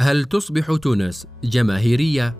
هل تصبح تونس جماهيرية؟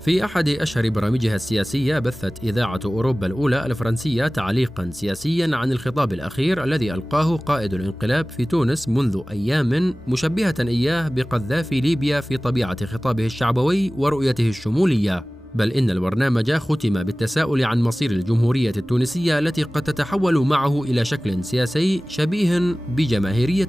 في أحد أشهر برامجها السياسية بثت إذاعة أوروبا الأولى الفرنسية تعليقا سياسيا عن الخطاب الأخير الذي ألقاه قائد الانقلاب في تونس منذ أيام مشبهة إياه بقذافي ليبيا في طبيعة خطابه الشعبوي ورؤيته الشمولية بل إن البرنامج ختم بالتساؤل عن مصير الجمهورية التونسية التي قد تتحول معه إلى شكل سياسي شبيه بجماهيرية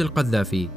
القذافي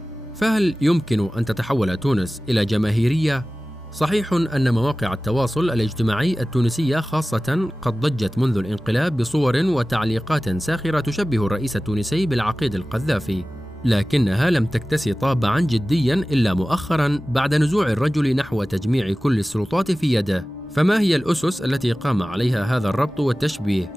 فهل يمكن أن تتحول تونس إلى جماهيرية؟ صحيح أن مواقع التواصل الاجتماعي التونسية خاصة قد ضجت منذ الانقلاب بصور وتعليقات ساخرة تشبه الرئيس التونسي بالعقيد القذافي لكنها لم تكتسي طابعا جديا إلا مؤخرا بعد نزوع الرجل نحو تجميع كل السلطات في يده فما هي الأسس التي قام عليها هذا الربط والتشبيه؟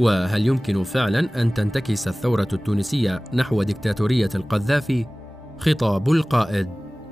وهل يمكن فعلا أن تنتكس الثورة التونسية نحو دكتاتورية القذافي؟ خطاب القائد.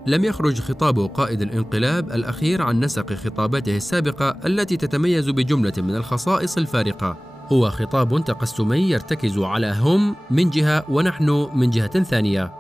لم يخرج خطاب قائد الانقلاب الأخير عن نسق خطاباته السابقة التي تتميز بجملة من الخصائص الفارقة. هو خطاب تقسمي يرتكز على هم من جهة ونحن من جهة ثانية.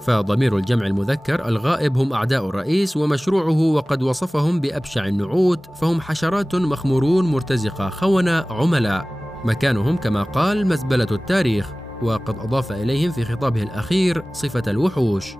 فضمير الجمع المذكر الغائب هم أعداء الرئيس ومشروعه وقد وصفهم بأبشع النعوت فهم حشرات مخمورون مرتزقة خونة عملاء. مكانهم كما قال مزبلة التاريخ. وقد أضاف إليهم في خطابه الأخير صفة الوحوش.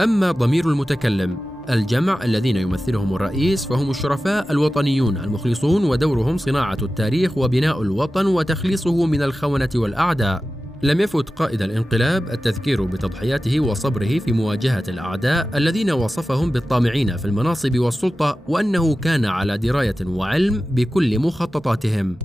أما ضمير المتكلم الجمع الذين يمثلهم الرئيس فهم الشرفاء الوطنيون المخلصون ودورهم صناعة التاريخ وبناء الوطن وتخليصه من الخونة والأعداء. لم يفت قائد الانقلاب التذكير بتضحياته وصبره في مواجهة الأعداء الذين وصفهم بالطامعين في المناصب والسلطة وأنه كان على دراية وعلم بكل مخططاتهم.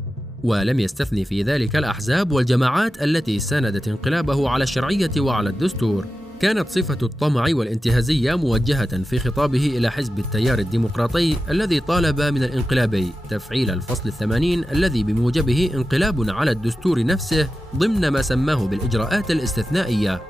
ولم يستثني في ذلك الأحزاب والجماعات التي ساندت انقلابه على الشرعية وعلى الدستور. كانت صفة الطمع والانتهازية موجهة في خطابه إلى حزب التيار الديمقراطي الذي طالب من الانقلابي تفعيل الفصل الثمانين الذي بموجبه انقلاب على الدستور نفسه ضمن ما سماه بالإجراءات الاستثنائية.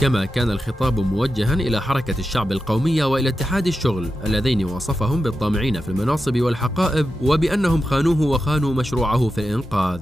كما كان الخطاب موجها إلى حركة الشعب القومية وإلى اتحاد الشغل اللذين وصفهم بالطامعين في المناصب والحقائب وبأنهم خانوه وخانوا مشروعه في الإنقاذ.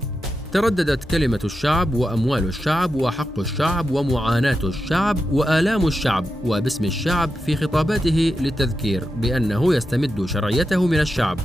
ترددت كلمة الشعب وأموال الشعب وحق الشعب ومعاناة الشعب وآلام الشعب وباسم الشعب في خطاباته للتذكير بأنه يستمد شرعيته من الشعب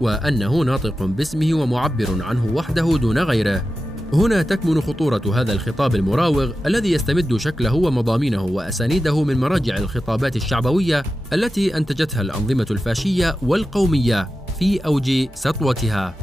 وأنه ناطق باسمه ومعبر عنه وحده دون غيره. هنا تكمن خطورة هذا الخطاب المراوغ الذي يستمد شكله ومضامينه وأسانيده من مراجع الخطابات الشعبوية التي أنتجتها الأنظمة الفاشية والقومية في أوج سطوتها.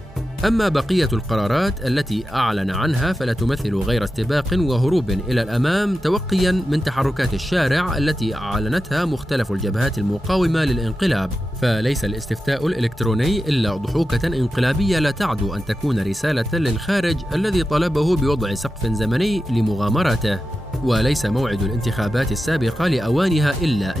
أما بقية القرارات التي أعلن عنها فلا تمثل غير استباق وهروب إلى الأمام توقيا من تحركات الشارع التي أعلنتها مختلف الجبهات المقاومة للانقلاب. فليس الاستفتاء الإلكتروني إلا ضحوكة انقلابية لا تعدو أن تكون رسالة للخارج الذي طلبه بوضع سقف زمني لمغامرته وليس موعد الانتخابات السابقة لأوانها إلا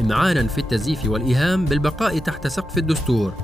إمعانا في التزييف والإيهام بالبقاء تحت سقف الدستور.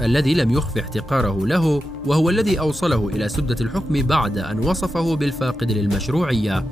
الذي لم يخف احتقاره له وهو الذي أوصله إلى سدة الحكم بعد أن وصفه بالفاقد للمشروعية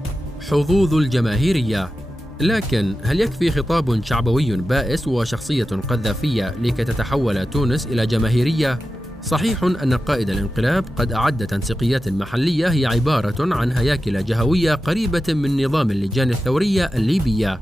حظوظ الجماهيرية لكن هل يكفي خطاب شعبوي بائس وشخصية قذافية لكي تتحول تونس إلى جماهيرية؟ صحيح أن قائد الانقلاب قد أعد تنسيقيات محلية هي عبارة عن هياكل جهوية قريبة من نظام اللجان الثورية الليبية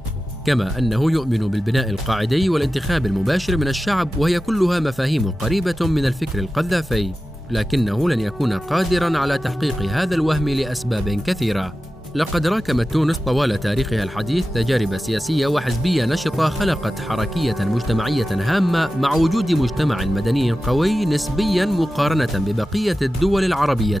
كما أنه يؤمن بالبناء القاعدي والانتخاب المباشر من الشعب وهي كلها مفاهيم قريبة من الفكر القذافي لكنه لن يكون قادرا على تحقيق هذا الوهم لأسباب كثيرة. لقد راكمت تونس طوال تاريخها الحديث تجارب سياسية وحزبية نشطة خلقت حركية مجتمعية هامة مع وجود مجتمع مدني قوي نسبيا مقارنة ببقية الدول العربية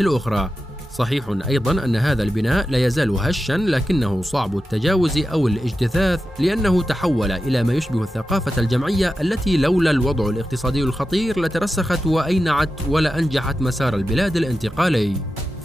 الأخرى. صحيح أيضا أن هذا البناء لا يزال هشا لكنه صعب التجاوز أو الاجتثاث لأنه تحول إلى ما يشبه الثقافة الجمعية التي لولا الوضع الاقتصادي الخطير لترسخت وأينعت ولا أنجحت مسار البلاد الانتقالي.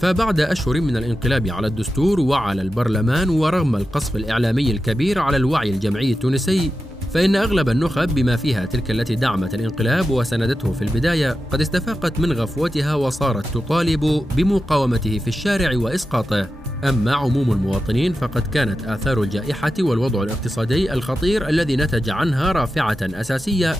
فبعد أشهر من الانقلاب على الدستور وعلى البرلمان ورغم القصف الإعلامي الكبير على الوعي الجمعي التونسي فإن أغلب النخب بما فيها تلك التي دعمت الانقلاب وساندته في البداية قد استفاقت من غفوتها وصارت تطالب بمقاومته في الشارع وإسقاطه. أما عموم المواطنين فقد كانت آثار الجائحة والوضع الاقتصادي الخطير الذي نتج عنها رافعة أساسية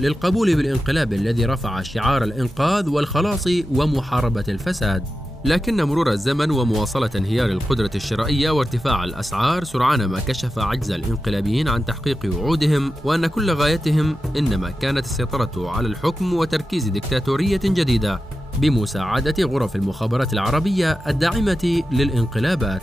للقبول بالانقلاب الذي رفع شعار الإنقاذ والخلاص ومحاربة الفساد. لكن مرور الزمن ومواصلة انهيار القدرة الشرائية وارتفاع الأسعار سرعان ما كشف عجز الانقلابيين عن تحقيق وعودهم وأن كل غايتهم إنما كانت السيطرة على الحكم وتركيز دكتاتورية جديدة بمساعدة غرف المخابرات العربية الداعمة للانقلابات.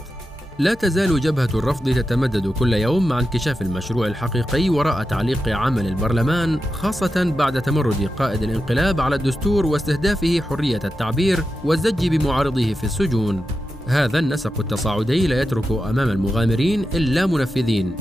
لا تزال جبهة الرفض تتمدد كل يوم مع انكشاف المشروع الحقيقي وراء تعليق عمل البرلمان خاصة بعد تمرد قائد الانقلاب على الدستور واستهدافه حرية التعبير والزج بمعارضيه في السجون. هذا النسق التصاعدي لا يترك أمام المغامرين إلا منفذين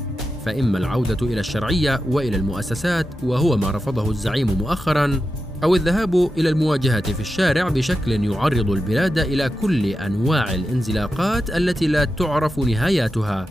فإما العودة إلى الشرعية وإلى المؤسسات وهو ما رفضه الزعيم مؤخرا أو الذهاب إلى المواجهة في الشارع بشكل يعرض البلاد إلى كل أنواع الانزلاقات التي لا تعرف نهاياتها.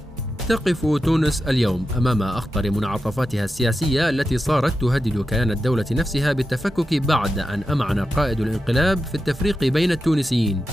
تقف تونس اليوم أمام أخطر منعطفاتها السياسية التي صارت تهدد كيان الدولة نفسها بالتفكك بعد أن أمعن قائد الانقلاب في التفريق بين التونسيين.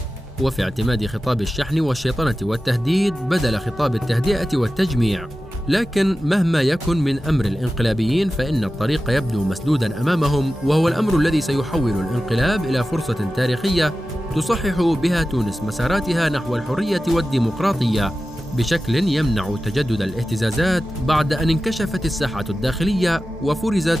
وفي اعتماد خطاب الشحن والشيطنة والتهديد بدل خطاب التهدئة والتجميع. لكن مهما يكن من أمر الإنقلابيين فإن الطريق يبدو مسدودا أمامهم وهو الأمر الذي سيحول الإنقلاب إلى فرصة تاريخية تصحح بها تونس مساراتها نحو الحرية والديمقراطية بشكل يمنع تجدد الاهتزازات بعد أن انكشفت الساحة الداخلية وفرزت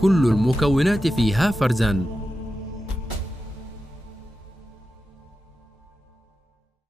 كل المكونات فيها فرزا.